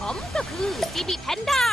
ผมก็คือจีบีแพนด้า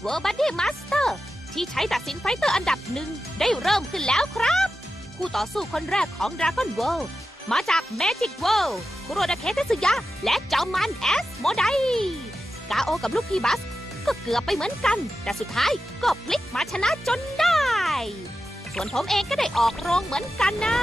เวอร์บัดดี้มาสเตอร์ที่ใช้ตัดสินไฟเตอร์อันดับหนึ่งได้เริ่มขึ้นแล้วครับ คู่ต่อสู้คนแรกของ Dragon World มาจาก Magic World คุโรดาเคเทสึยะ และจอมมันแอสโมไดกาโอกับลูกพี่บัส ก็เกือบไปเหมือนกัน แต่สุดท้ายก็พลิกมาชนะจนได้ ส่วนผมเองก็ได้ออกโรงเหมือนกันนะ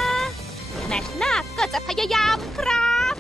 แมตช์หน้าก็จะพยายามครับ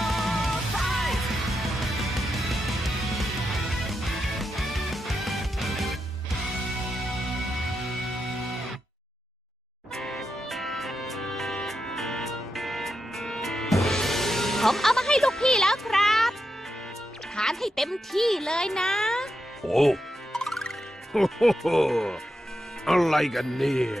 อะไรกันเนี่ย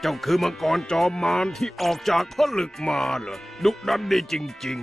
เจ้าคือมังกรจอมมารที่ออกจากผลึกมาเหรอ ดุดันดีจริง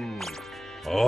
อ๋อ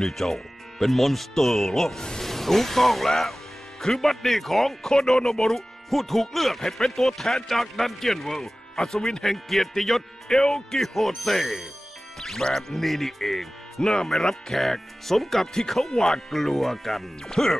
นี่เจ้าเป็นมอนสเตอร์เหรอๆถูกต้องแล้ว คือบัดดี้ของโคโดโนโบรุ ผู้ถูกเลือกให้เป็นตัวแทนจากดันเจียนเวิลด์อัศวินแห่งเกียรติยศเอลกิโฮเต แบบนี้นี่เองน่าไม่รับแขก สมกับที่เขาหวาดกลัวกัน เฮ้อ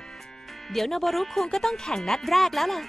เดี๋ยวโนบรุคุงก็ต้องแข่งนัดแรกแล้วล่ะ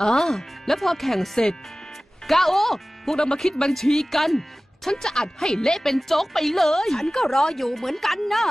อ่าแล้วพอแข่งเสร็จ กาโอ พวกเรามาคิดบัญชีกัน ฉันจะอัดให้เละเป็นโจ๊กไปเลย ฉันก็รออยู่เหมือนกันนะ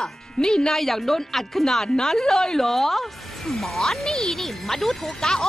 นี่นายอยากโดนอัดขนาดนั้นเลยเหรอ หมอนี่นี่มาดูถูกกาโอ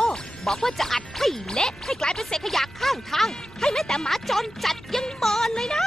บอกว่าจะอัดให้เละให้กลายเป็นเศษขยะข้างทาง ให้แม้แต่หมาจรจัดยังเมินเลยนะ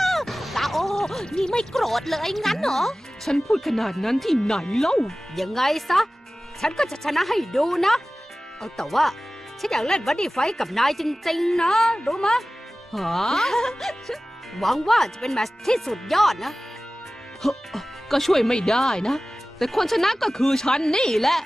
กาโอ นี่ไม่โกรธเลยงั้นเหรอ ฉันพูดขนาดนั้นที่ไหนเล่า ยังไงซะ ฉันก็จะชนะให้ดูนะ เอาแต่ว่า ฉันอยากเล่นบัดดี้ไฟท์กับนายจริงๆนะ รู้มะหาหวังว่าจะเป็นแมตช์ที่สุดยอดนะเฮ้อก็ช่วยไม่ได้นะ แต่คนชนะก็คือฉันนี่แหละ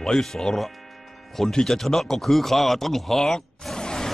ไร้สาระ คนที่จะชนะก็คือข้าตั้งหาก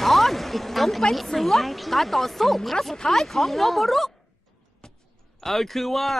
ตอนจงเป็นเสือการต่อสู้ครั้งสุดท้ายของโนบรุ เออคือว่า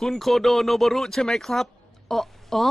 คุณโคโดโนบรุใช่ไหมครับ อ๋ออ๋อ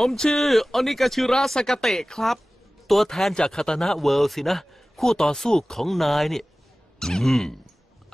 ผมชื่อโอนิกาชิระสากาเตะครับ ตัวแทนจากคาตานะเวิลด์สินะ คู่ต่อสู้ของนายนี่อืม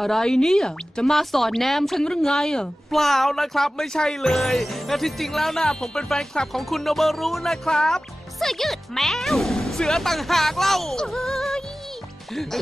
อะไรเนี่ย จะมาสอนแนมฉันหรือไงอะเปล่านะครับไม่ใช่เลยและที่จริงแล้วนะผมเป็นแฟนคลับของคุณโนบรุนะครับ เสื้อยืดแมว เสือต่างหากเล่า เอ้ย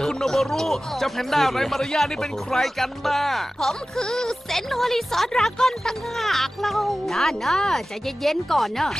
คุณโนบรุเจ้าแพนด้าไรมารยาทนี่เป็นใครกันน่ะผมคือเซนโฮลิซอดดราก้อนต่างหากเราน่าน่าใจะเย็นๆก่อนนะ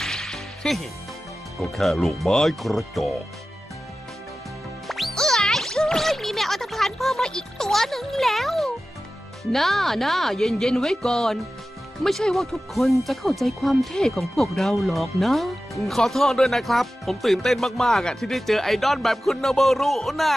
ก็แค่ลูกไม้กระจอกเอ้ยเอ้ยมีแมวอันธพาลเพิ่มมาอีกตัวหนึ่งแล้วหน้าหน้าเย็นเย็นๆไว้ก่อน ไม่ใช่ว่าทุกคนจะเข้าใจความเท่ของพวกเราหรอกนะ ขอโทษด้วยนะครับ ผมตื่นเต้นมากๆอะที่ได้เจอไอดอลแบบคุณโนบรุน่ะ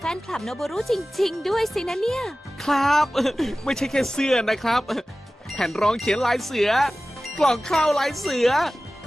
แฟนคลับโนบรุจริง ๆ ด้วยสินะเนี่ย ครับ ไม่ใช่แค่เสื้อนะครับ แผ่นรองเขียนลายเสือ กล่องข้าวลายเสือ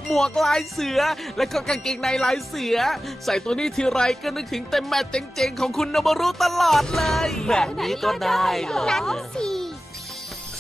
หมวกลายเสือ และก็กางเกงในลายเสือ ใส่ตัวนี้ทีไรก็นึกถึงเต็มแมทเจ๋งๆของคุณโนบรุตลอดเลย แบบนี้ก็ได้เหรอ นั่นสิ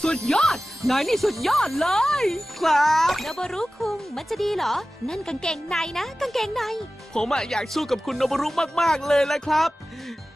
สุดยอด นายนี่สุดยอดเลย ครับ โนบรุคุงมันจะดีเหรอ นั่นกางเกงในนะกางเกงใน ผมอะอยากสู้กับคุณโนบรุมาก ๆ เลยแหละครับ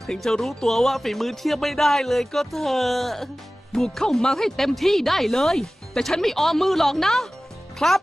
ถึงจะรู้ตัวว่าฝีมือเทียบไม่ได้เลยก็เถอะบุกเข้ามาให้เต็มที่ได้เลย แต่ฉันไม่ออมมือหรอกนะครับ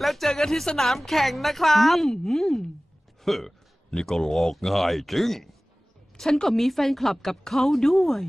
แล้วเจอกันที่สนามแข่งนะครับอืมเฮ้อนี่ก็หลอกง่ายจริง ฉันก็มีแฟนคลับกับเขาด้วย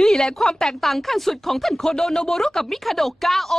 นี่แหละความแตกต่างขั้นสุดของท่านโคโดโนโบรุกับมิคาโดะกาโอ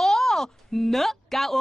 เนอะกาโอ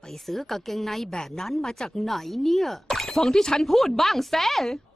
ไปซื้อกางเกงในแบบนั้นมาจากไหนเนี่ยฟังที่ฉันพูดบ้างแซ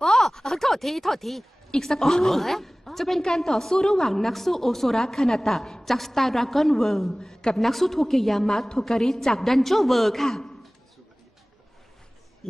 อ๋อเออโทษที โทษที อีกสักครู่ เอ๊ะจะเป็นการต่อสู้ระหว่างนักสู้โอโซระคานาตะจาก Star Dragon World กับนักสู้โทเกยามะโทการิจาก Dungeon World ค่ะ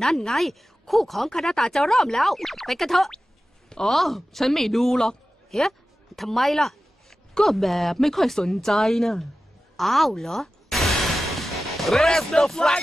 นั่นไง คู่ของคานาตาจะเริ่มแล้ว ไปกันเถอะ อ๋อ ฉันไม่ดูหรอก เฮ้ ทำไมล่ะ ก็แบบไม่ค่อยสนใจนะอ้าวเหรอ Raise the flag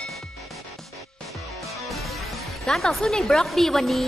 การต่อสู้ในบล็อกบีวันนี้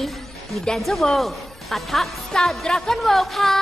มีแดนเจอร์เวิลด์ปะทะสตาร์ดราก้อนเวิลด์ค่ะ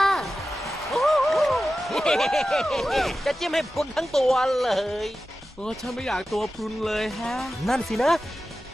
จะจิ้มให้พรุนทั้งตัวเลย โอ้ฉันไม่อยากตัวพรุนเลยแฮะ นั่นสินะ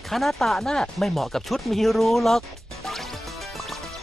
คานาตะน่ะไม่เหมาะกับชุดมีรูหรอก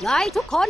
ไงทุกคน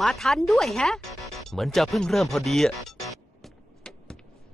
มาทันด้วยแฮะ เหมือนจะเพิ่งเริ่มพอดีอะ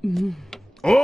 อืมโอ้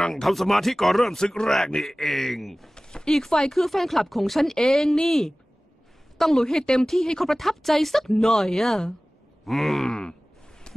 นั่งทำสมาธิก่อนเริ่มศึกแรกนี่เอง อีกฝ่ายคือแฟนคลับของฉันเองนี่ ต้องลุยให้เต็มที่ให้เขาประทับใจสักหน่อยอะอืม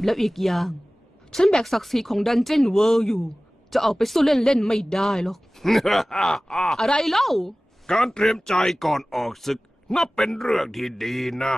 แล้วอีกอย่าง ฉันแบกศักดิ์ศรีของดันเจ n นเวิลด์อยู่ จะออกไปสู้เล่นๆไม่ได้หรอก อะไรเล่า การเตรียมใจก่อนออกศึกนับเป็นเรื่องที่ดีนะ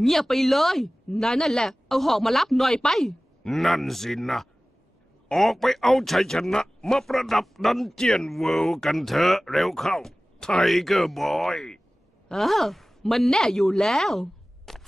เงียบไปเลยนายนั่นแหละ เอาหอกมารับหน่อยไป นั่นสินะ ออกไปเอาชัยชนะ มาประดับดันเจียนเวิลด์กันเถอะเร็วเข้า ไทเกอร์บอยเออมันแน่อยู่แล้ว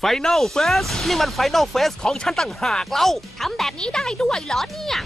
Final Fest นี่มันไฟนอลเฟสของฉันต่างหากเล่าทำแบบนี้ได้ด้วยเหรอเนี่ย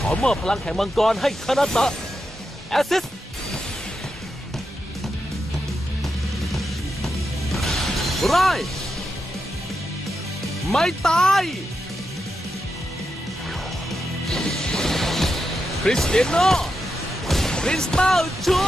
ขอมอบพลังแห่งมังกรให้คานาตะแอสซิสไร ไม่ตายคริสเตียโนคริสตัลชู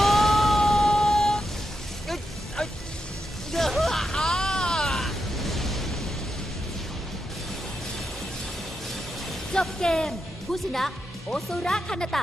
จบเกม ผู้ชนะ โอโซระคานาตะ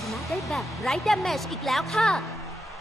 ชนะได้แบบไร้ดาเมจอีกแล้วค่ะ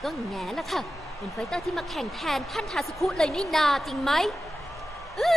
ก็แง่ละค่ะ เป็นไฟเตอร์ที่มาแข่งแทนท่านทาสุคุเลยนี่นาจริงไหม อื้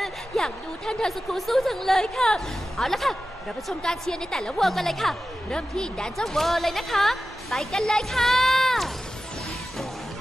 ออยากดูท่านทาสุคุสู้จังเลยค่ะ เอาละค่ะ เราไปชมการเชียร์ในแต่ละเวอร์กันเลยค่ะ เริ่มที่แดนเจอร์เวอร์เลยนะคะ ไปกันเลยค่ะ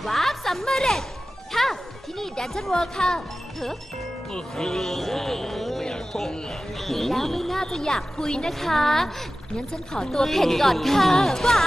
ว้าวสำเร็จค่ะ ที่นี่แดนเจอร์เวอร์ค่ะเถอะแล้วไม่น่าจะอยากคุยนะคะ งั้นฉันขอตัวเพ่นก่อนค่ะว้า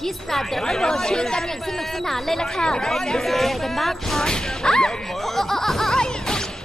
ที่สตาร์เดอร์โรเชียร์กันอย่างสนุกสนานเลยล่ะค่ะรู้สึกยังไงกันบ้างคะอ้าวโอ้โอ้โอ้โอ้ย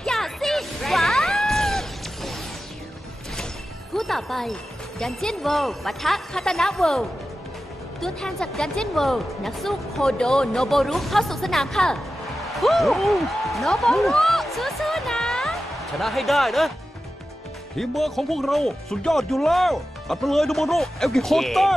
อย่าสิว้าวคู่ต่อไปดันเจียนเวิลด์ปะทะคาตานะเวิลด์ตัวแทนจากดันเจียนเวิลด์นักสู้โคโดโนโบรุเข้าสู่สนามค่ะโนโบรุสู้ๆนะ ชนะให้ได้นะ ทีมเวิร์ของพวกเราสุดยอดอยู่แล้วตัดไปเลยดูโมโรเอลกิโคเต้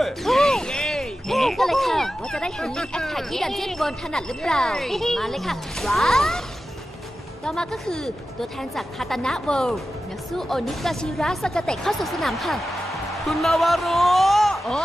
มาลุ้นกันเลยค่ะ ว่าจะได้เห็นลิงแอคแท็กที่ดันเจียนเวิลด์ถนัดหรือเปล่า มาเลยค่ะ ว้าวต่อมาก็คือตัวแทนจากคาตานะเวิลด์นักสู้โอนิกาชิระสกเตะเข้าสู่สนามค่ะ คุณนาวารุโอ้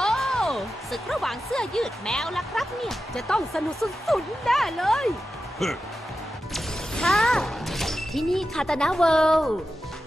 ศึกระหว่างเสื้อยืดแมวละครับเนี่ย จะต้องสนุกสุดๆแน่เลยค่ะที่นี่คาตานะเวิลด์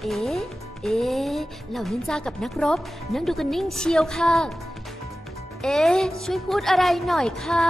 เอ๊ะ เอ๊ะเหล่านินจากับนักรบ นั่งดูกันนิ่งเชียวค่ะ เอ๊ะช่วยพูดอะไรหน่อยค่ะ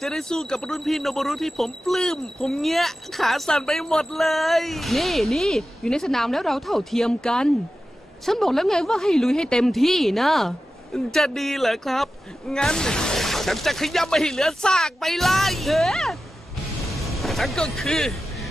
จะได้สู้กับรุ่นพี่โนบรุที่ผมปลื้ม ผมเงี้ย ขาสั่นไปหมดเลย นี่นี่อยู่ในสนามแล้วเราเท่าเทียมกัน ฉันบอกแล้วไงว่าให้ลุยให้เต็มที่นะจะดีเหรอครับ งั้น ฉันจะขยับไปให้เหลือซากไปเลยเอ๊ะฉันก็คือ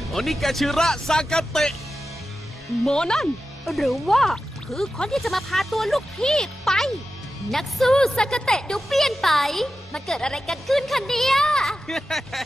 โอนิกาชิระซากาเตะ หมอนั่น หรือว่า คือคนที่จะมาพาตัวลูกพี่ไป นักสู้สกาเตะดูเปลี่ยนไป มันเกิดอะไรกันขึ้นคะเนี่ย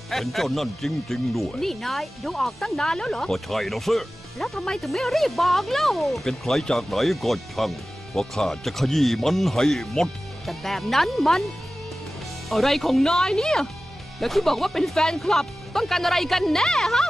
เป็นเจ้านั่นจริง ๆ ด้วย นี่นายดูออกตั้งนานแล้วเหรอ ก็ใช่นะซิแล้วทำไมถึงไม่รีบบอกเล่า เป็นใครจากไหนก็ช่างเพราะข้าจะขยี้มันให้หมด แต่แบบนั้นมัน อะไรของนายเนี่ย แล้วที่บอกว่าเป็นแฟนคลับ ต้องการอะไรกันแน่ฮะ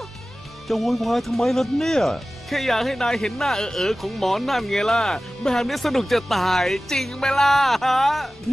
จะโวยวายทำไมล่ะเนี่ย แค่อยากให้นายเห็นหน้าเออๆของหมอนั่นไงล่ะแบบนี้สนุกจะตายจริงไหมล่ะฮะ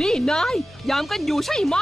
นี่นายยามกันอยู่ใช่ไหม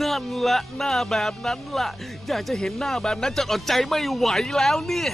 นั่นละหน้าแบบนั้นละอยากจะเห็นหน้าแบบนั้นจนอดใจไม่ไหวแล้วเนี่ย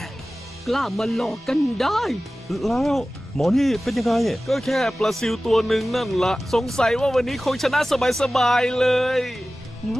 กล้ามาหลอกกันได้ แล้วหมอนี่เป็นยังไง ก็แค่ปลาซิวตัวหนึ่งนั่นละสงสัยว่าวันนี้คงชนะสบายๆเลย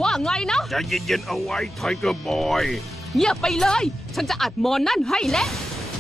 ว่าไงนะใจะเย็นๆเอาไว้ไทเกอร์บอย เงียบไปเลย ฉันจะอัดมอนนั่นให้และ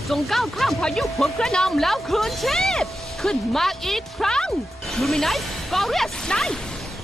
จงก้าวข้ามพายุหัวกระหนำแล้วคืนชีพ ขึ้นมาอีกครั้งลูมินายกอเรียสไน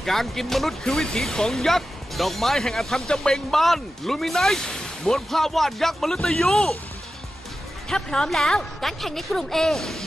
การกินมนุษย์คือวิถีของยักษ์ ดอกไม้แห่งอาธรรมจะเบ่งบานลูมิไนท์มวลภาพวาดยักษ์มฤตยู ถ้าพร้อมแล้วการแข่งในกลุ่ม A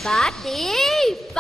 บาร์ดี้ไฟ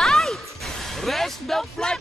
เรสเดอะแฟลก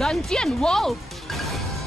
ดันเจียนโวล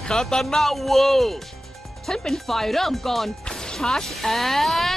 คาตานาเวิลด์ฉันเป็นฝ่ายเริ่มก่อน ชาร์จแอ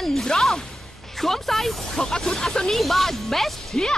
นด์รอสวมใส่ของอสุรอัศนีบาดเบสเทีย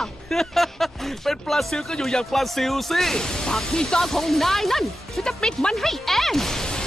เป็นปลาซิลก็อยู่อย่างปลาซิลสิปากที่จอของนายนั่นฉันจะปิดมันให้เอง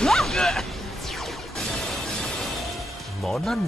ว้าหมอนั่น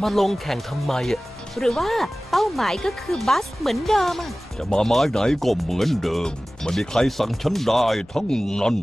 มาลงแข่งทำไมอะ หรือว่าเป้าหมายก็คือบัสเหมือนเดิมอะจะมาไม้ไหนก็เหมือนเดิม ไม่มีใครสั่งฉันได้ทั้งนั้น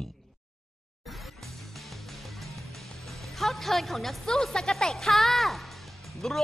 เข้าเทิร์นของนักสู้สกาเตะค่ะ โดร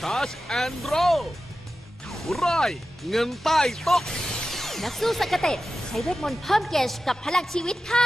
ชาร์จแอนด์โรไร่เงินใต้โต๊ะนักสู้สกาเตะใช้เวทมนต์เพิ่มเกจกับพลังชีวิตค่ะ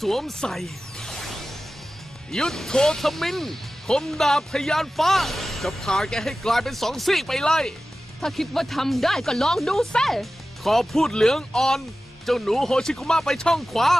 สวมใส่ ยุทธโททมินคมดาบทะยานฟ้า จะพาแกให้กลายเป็นสองซีกไปไล่ถ้าคิดว่าทำได้ก็ลองดูเซ่ขอพูดเหลืองอ่อน เจ้าหนูโฮชิกุมะไปช่องขวา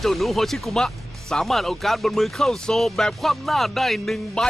เจ้าหนูโฮชิกุมะ สามารถเอาการดบนมือเข้าโซแบบคว่ำหน้าได้หนึ่งใบ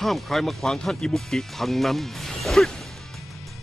ห้ามใครมาขวางท่านอิบุกิทางนั้น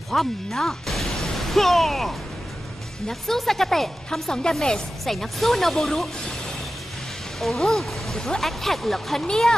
คว่ำหน้า ฮ่านักสู้สกาเตะทำสองดาเมจใส่นักสู้โนบุรุ โอ้ดับเบิลแอคแท็กเหรอคะเนี่ย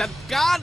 จัดการ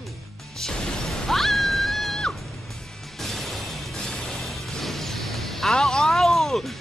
เอาเอา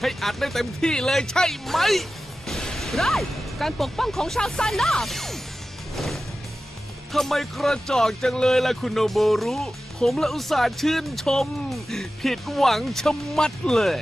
ให้อัดได้เต็มที่เลยใช่ไหม ไร การปกป้องของชาวซานาทำไมกระจอกจังเลยล่ะคุณโนโบรุ ผมละอุตส่าห์ชื่นชม ผิดหวังชะมัดเลย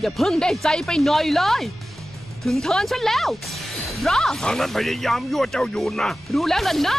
อย่าเพิ่งได้ใจไปหน่อยเลย ถึงเทิร์นฉันแล้ว รอ ทางนั้นพยายามยั่วเจ้าอยู่นะ รู้แล้วล่ะนะ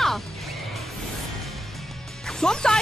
สวมใส่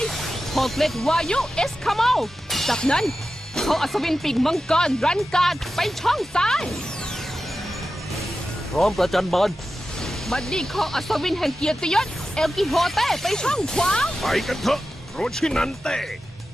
หอกเหล็กวายุเอสคาโมจากนั้น เขาอัศวินปีกมังกรรันการ์ดไปช่องซ้าย พร้อมประจันบานบัดดี้เขาอัศวินแห่งเกียรติยศเอลกิโฮเต้ไปช่องขวาไปกันเถอะโรชินันเต้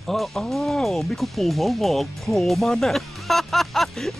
อ้าวอ้าวมีคุณปู่หัวงอกโผล่มาแน่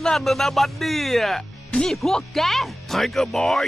นั่นน่ะนะบัดดี้อะนี่พวกแก ไทเกอร์บอย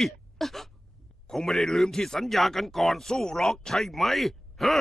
คงไม่ได้ลืมที่สัญญากันก่อนสู้หรอกใช่ไหมฮะ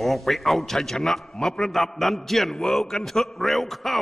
ออกไปเอาชัยชนะมาประดับดันเจียนเวิลด์กันเถอะเร็วเข้า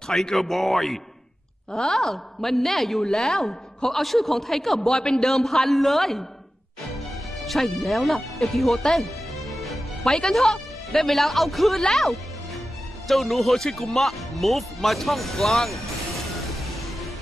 ไทเกอร์บอย เออมันแน่อยู่แล้ว เขาเอาชื่อของไทเกอร์บอยเป็นเดิมพันเลย ใช่แล้วล่ะ เอลกิโฮเต้ไปกันเถอะ ได้เวลาเอาคืนแล้ว เจ้าหนูโฮชิกุมะ มูฟมาช่องกลาง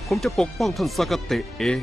ผมจะปกป้องท่านสากาเตะเอง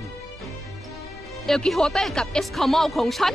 เอลกิโฮเต้กับเอสคาเมลของฉัน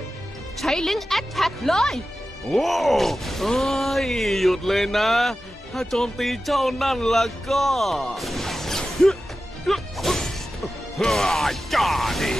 ใช้ลิงแอตแทกเลย โอ้เอ้ย หยุดเลยนะ ถ้าโจมตีเจ้านั่นละก็เฮ้ย จ้านี่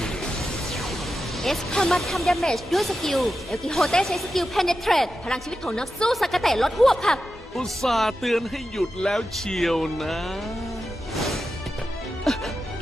เอสคามาทำดาเมจด้วยสกิล เอลกิโฮเต้ใช้สกิล penetrate พลังชีวิตของนักสู้สกาเตะลดหวบค่ะ อุตส่าห์เตือนให้หยุดแล้วเชียวนะ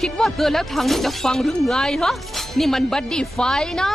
คิดว่าเตือนแล้วทางนี้จะฟังหรือไงฮะ นี่มันบัดดี้ไฟนะ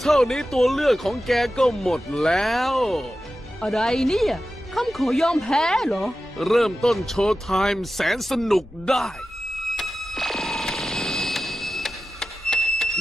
เท่านี้ตัวเลือกของแกก็หมดแล้ว อะไรเนี่ยคำขอยอมแพ้เหรอ เริ่มต้นโชว์ไทม์แสนสนุกได้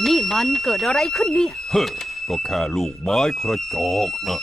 นี่มันเกิดอะไรขึ้นเนี่ย เฮ้อก็แค่ลูกไม้กระจอกนะ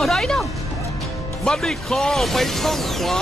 อะไรนะบัดดี้คอไปช่องขวา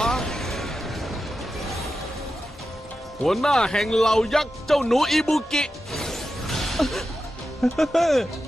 หัวหน้าแห่งเหล่ายักษ์เจ้าหนูอิบุกิเอ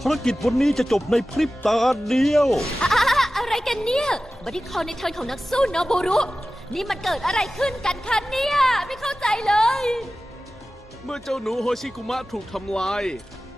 ภารกิจวันนี้จะจบในพริบตาเดียว อะอะอะอะไรกันเนี่ยบัดดี้คอลในเทิร์นของนักสู้โนบุรุ นี่มันเกิดอะไรขึ้นกันคะเนี่ย ไม่เข้าใจเลย เมื่อเจ้าหนูโฮชิกุมะถูกทำลาย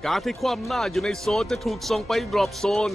การดที่คว่ำหน้าอยู่ในโซนจะถูกส่งไปดรอปโซน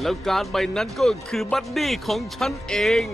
แล้วการดใบนั้นก็คือบัดดี้ของฉันเอง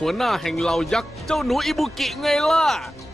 หัวหน้าแห่งเหล่ายักษ์เจ้าหนูอิบุกิไงล่ะเ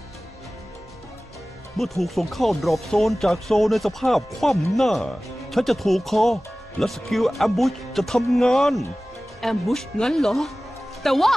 มื่อถูกส่งเข้าดรอปโซนจากโซนในสภาพคว่ำหน้า ฉันจะถูกคอ และสกิลแอมบูชจะทำงาน แอมบุชงั้นเหรอ แต่ว่า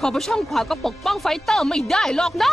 ขอประช่องขวาก็ปกป้องไฟเตอร์ไม่ได้หรอกนะ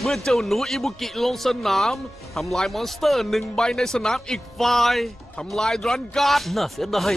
เมื่อเจ้าหนูอิบุกิลงสนามทำลายมอนสเตอร์หนึ่งใบในสนามอีกฝ่ายทำลายดรันการ์ดน่าเสียดาย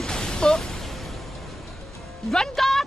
รันการ์ด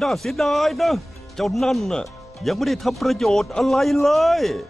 น่าเสียดายนะ เจ้านั่นน่ะยังไม่ได้ทำประโยชน์อะไรเลยเฮ้ย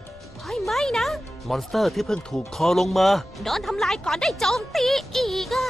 ไม่นะ มอนสเตอร์ที่เพิ่งถูกคอลงมา โดนทำลายก่อนได้โจมตีอีกอะ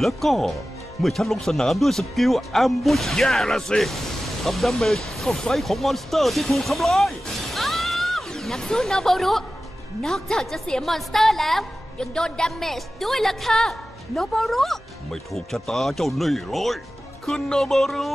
แล้วก็เมื่อฉันลงสนามด้วยสกิลแอมบูชแย่ละสิทำดาเมจเข้าไซส์ของมอนสเตอร์ที่ถูกทำลาย นักสู้โนบุรุ นอกจากจะเสียมอนสเตอร์แล้ว ยังโดนดาเมจด้วยล่ะค่ะ โนบุรุ ไม่ถูกชะตาเจ้านี่เลย คุณโนบรุ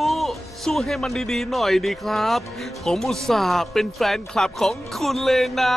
สู้ให้มันดีๆหน่อยดีครับ ผมอุตส่าห์เป็นแฟนคลับของคุณเลยนะ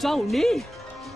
เจ้านี่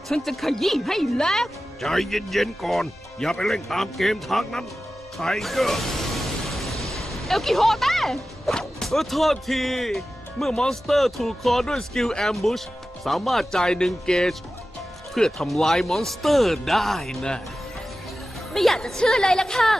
ฉันจะขยี้ให้แหลกใจเย็นๆก่อน อย่าไปเล่นตามเกมทางนั้นไทเกอร์เอลกิโฮเต้เออโทษที เมื่อมอนสเตอร์ถูกคอด้วยสกิลแอมบูชสามารถจ่ายหนึ่งเกจ เพื่อทำลายมอนสเตอร์ได้นะ ไม่อยากจะเชื่อเลยล่ะค่ะ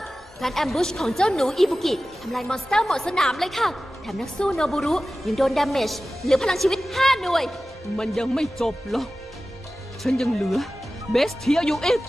การแอมบูชของเจ้าหนูอิบุกิทำลายมอนสเตอร์หมดสนามเลยค่ะ แถมนักสู้โนบุรุยังโดนดาเมจเหลือพลังชีวิต 5 หน่วย มันยังไม่จบหรอก ฉันยังเหลือเบสเทียอยู่อีก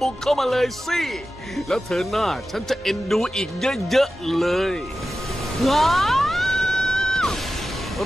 บุกเข้ามาเลยสิ แล้วเธอหน้าฉันจะเอ็นดูอีกเยอะๆเลยว้า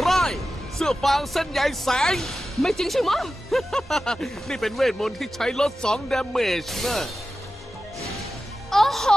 ไร่เสื้อฟางเส้นใยแสง ไม่จริงใช่ไหมะนี่เป็นเวทมนต์ที่ใช้ลด2 damage นะ โอ้โห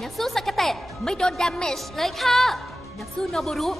นักสู้สากาเตะไม่โดนดาเมจเลยค่ะ นักสู้โนบุรุ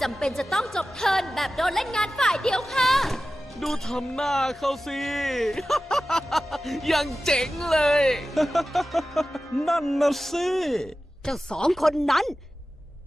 จำเป็นจะต้องจบเทิร์นแบบโดนเล่นงานฝ่ายเดียวค่ะ ดูทำหน้าเขาสิ ยังเจ๋งเลย นั่นนะสิ เจ้าสองคนนั้น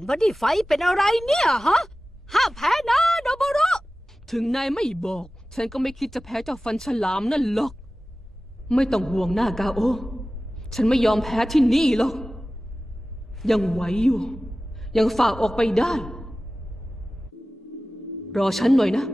บัดดี้ไฟท์เป็นอะไรเนี่ยฮะ ห้ามแพ้นะโนบุรุ ถึงนายไม่บอก ฉันก็ไม่คิดจะแพ้เจ้าฟันฉลามนั่นหรอก ไม่ต้องห่วงหน้ากาโอ ฉันไม่ยอมแพ้ที่นี่หรอก ยังไหวอยู่ ยังฝ่าออกไปได้ รอฉันหน่อยนะ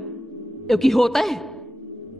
เอลกิโฮเต้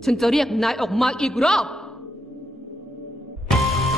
ฉันจะเรียกนายออกมาอีกรอบ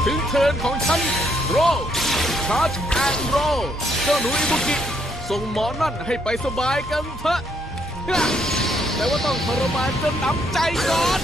ถึงเทินของฉัน โรชาร์จแอนโรเจ้าหนูอิบุกิ ส่งหมอนั่นให้ไปสบายกันเถอะ แต่ว่าต้องทรมานจนหนำใจก่อน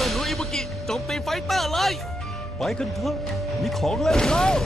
จ้าหนูอิบุกิโจมตีไฟเตอร์เลย ไปกันเถอะ มีของเล่นแล้ว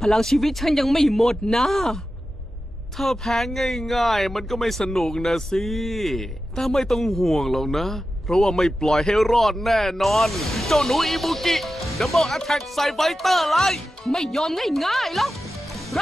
พลังชีวิตฉันยังไม่หมดนะ ถ้าแพ้ง่ายๆ มันก็ไม่สนุกนะสิ แต่ไม่ต้องห่วงหรอกนะ เพราะว่าไม่ปล่อยให้รอดแน่นอน เจ้าหนูอิบุกิดับเบิลแอตแทกใส่ไฟเตอร์เลยไม่ยอมง่ายๆหรอกไร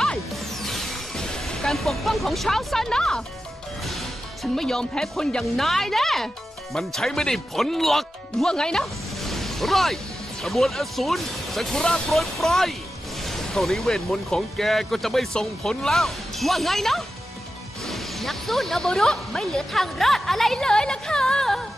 การปกป้องของชาวซานาฉันไม่ยอมแพ้คนอย่างนายแน่ มันใช้ไม่ได้ผลหรอกว่าไงนะไร กระบวนอสูรซากุระโปรยปลายเท่านี้เวทมนต์ของแกก็จะไม่ส่งผลแล้ว ว่าไงนะ นักสู้โนบุรุไม่เหลือทางรอดอะไรเลยล่ะค่ะ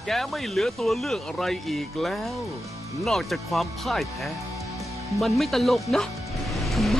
แกไม่เหลือตัวเลือกอะไรอีกแล้ว นอกจากความพ่ายแพ้ มันไม่ตลกนะ ทำไม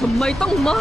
ทำไมต้องมา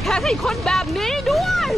แพ้ให้คนแบบนี้ด้วย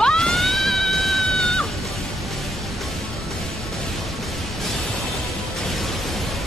ว้า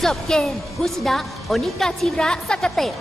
จบเกม ผู้ชนะโอนิกาชิระสากาเตะ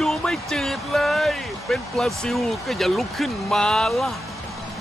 ดูไม่จืดเลย เป็นปลาซิวก็อย่าลุกขึ้นมาล่ะ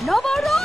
โนบารุ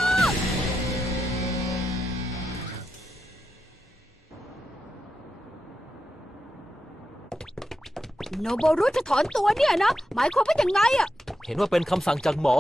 โนบารุจะถอนตัวเนี่ยนะ หมายความว่ายังไงอะเห็นว่าเป็นคำสั่งจากหมอ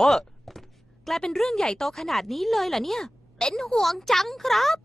กลายเป็นเรื่องใหญ่โตขนาดนี้เลยเหรอเนี่ย เป็นห่วงจังครับ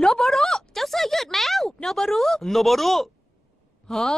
โนบารุเจ้าเสื้อยืดแมวโนบารุโนบารุฮะ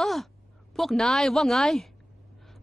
พวกนายว่าไง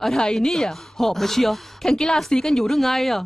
อะไรเนี่ยหอบมาเชียวแข่งกีฬาสีกันอยู่หรือไงอะ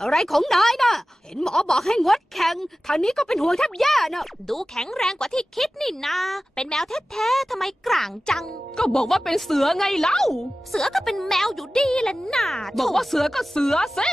อะไรของนายนะเห็นหมอบอกให้งดแข่งทางนี้ก็เป็นห่วงแทบแย่นะดูแข็งแรงกว่าที่คิดนี่นา เป็นแมวแท้ๆทำไมกลางจัง ก็บอกว่าเป็นเสือไงเล่า เสือก็เป็นแมวอยู่ดีแหละน่าบอกว่าเสือก็เสือสิ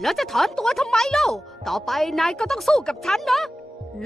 แล้วจะถอนตัวทำไมเล่า ต่อไปนายก็ต้องสู้กับฉันนะ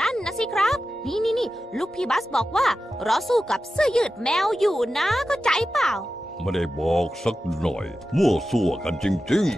นั่นนะสิครับ นี่นี่นี่ลูกพี่บัสบอกว่ารอสู้กับเสื้อยืดแมวอยู่นะเข้าใจเปล่า ไม่ได้บอกสักหน่อย มั่วซั่วกันจริง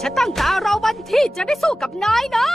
ฉันตั้งตารอวันที่จะได้สู้กับนายนะ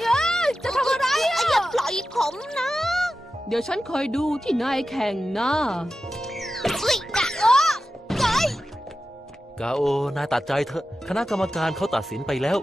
เอ้ยจะทำอะไรอะอย่าปล่อยผมนะ เดี๋ยวฉันคอยดูที่นายแข่งนะ กาโอ นายตัดใจเถอะ คณะกรรมการเขาตัดสินไปแล้ว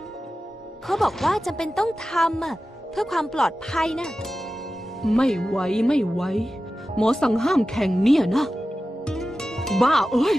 เขาบอกว่าจำเป็นต้องทำอะเพื่อความปลอดภัยนะ ไม่ไหวไม่ไหว หมอสั่งห้ามแข่งเนี่ยนะ บ้าเอ้ย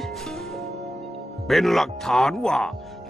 เป็นหลักฐานว่า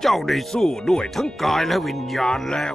เจ้าได้สู้ด้วยทั้งกายและวิญญาณแล้ว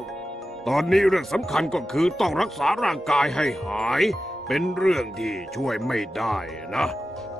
ตอนนี้เรื่องสำคัญก็คือต้องรักษาร่างกายให้หาย เป็นเรื่องที่ช่วยไม่ได้นะ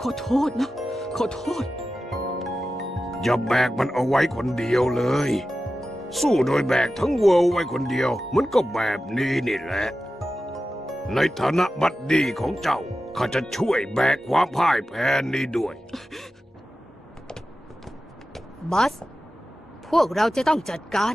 ขอโทษนะ ขอโทษ อย่าแบกมันเอาไว้คนเดียวเลย สู้โดยแบกทั้งเวิลด์ไว้คนเดียว มันก็แบบนี้นี่แหละ ในฐานะบัดดี้ของเจ้าข้าจะช่วยแบกความพ่ายแพ้นี้ด้วยบัสพวกเราจะต้องจัดการ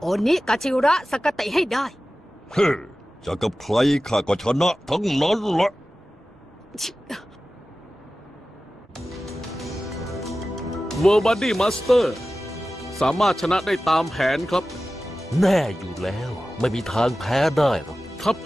โอนิกาชิระสกติให้ได้ๆเฮ้ยจะกับใครข้าก็ชนะทั้งนั้นละ เวอร์บัดดี้มาสเตอร์สามารถชนะได้ตามแผนครับ แน่อยู่แล้ว ไม่มีทางแพ้ได้หรอกครับ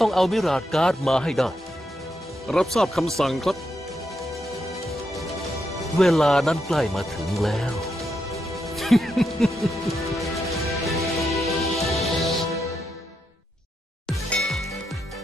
ต้องเอามิราดการ์ดมาให้ได้ รับทราบคำสั่งครับ เวลานั้นใกล้มาถึงแล้ว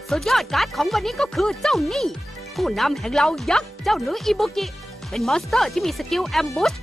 สุดยอดการ์ดของวันนี้ก็คือเจ้านี่ ผู้นำแห่งเรายักษ์เจ้าหนูอิบุกิ เป็นมอนสเตอร์ที่มีสกิลแอมบูช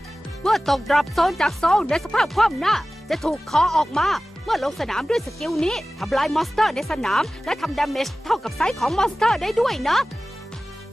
เมื่อตกดรอปโซนจากโซลในสภาพคว่ำหน้า จะถูกคอออกมาเมื่อลงสนามด้วยสกิลนี้ทำลายมอนสเตอร์ในสนาม และทำดาเมจเท่ากับไซส์ของมอนสเตอร์ได้ด้วยนะ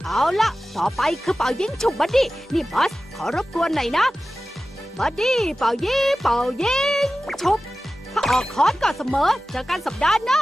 เอาละต่อไปคือเป่ายิงฉุกบัดดี้นี่บัสขอรบกวนหน่อยนะบัดดี้เป่ายิงเป่ายิงฉุบถ้าออกคอร์สก็เสมอเจอกันสัปดาห์หน้า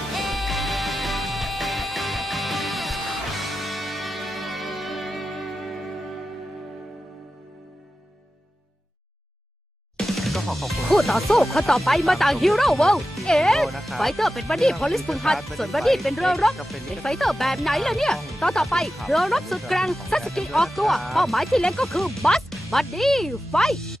ต่อสู้คนต่อไปมาต่างฮีโร่เวิลด์เอ๊ะโนะครับไฟเตอร์เป็นบัดดี้พลิสพุนฮัตส่วนบัดดี้เป็นเรือรบเป็นไฟเตอร์แบบไหนล่ะเนี่ยต่อต่อไปเรือรบสุดแกร่งซัสกิออกตัวเป้าหมายที่เล็งก็คือบัสบัดดี้ไฟท์